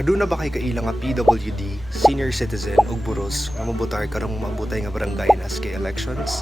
Aduna ba kay kailang nga PWD, senior citizen ug buros nga mabutar karong mabutay nga barangay nas kay elections?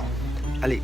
Ali,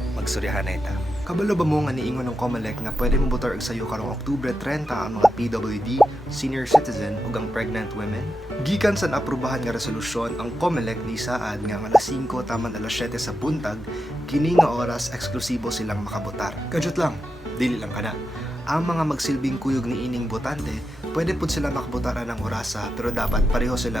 magsuryahan na ita. Kabalo ba mo nga niingon ng COMELEC nga pwede mabutar og sayo karong Oktubre 30 ang mga PWD, senior citizen ug ang pregnant women? Gikan sa naaprubahan nga resolusyon ang COMELEC ni saad nga alas 5 taman alas 7 sa buntag kini nga oras eksklusibo silang makabotar. Kajut lang, dili lang kana. Ang mga magsilbing kuyog ni ining botante, pwede pud sila makabutaran ng orasa pero dapat pareho sila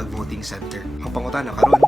voting center. Ang pangutana karon,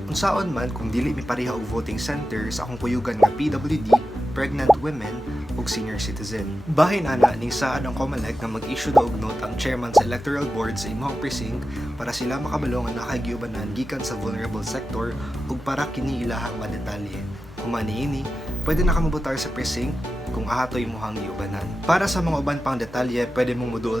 unsaon man kung dili mi pareha og voting center sa akong kuyugan nga PWD, pregnant women ug senior citizen. Bahin ana ning saad ang COMELEC nga mag-issue daw og note ang chairman sa electoral board sa imong precinct para sila makabalo nga nakagiubanan gikan sa vulnerable sector ug para kini ilahang madetalye. Humani ini, pwede na ka mabutar sa precinct kung ahatoy mo hang iubanan. Para sa mga uban pang detalye, pwede mong muduol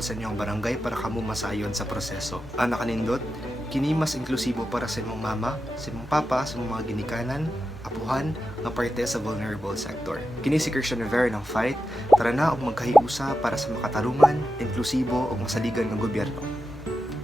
sa inyong barangay para kamo masayon sa proseso. Ana kanindot, kini mas inklusibo para sa imong mama, sa imong papa, sa imong mga ginikanan, apuhan, nga parte sa vulnerable sector. Kini si Christian Rivera ng Fight, tara na og magkahiusa para sa makatarungan, inklusibo ug masaligan nga gobyerno.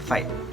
Fight!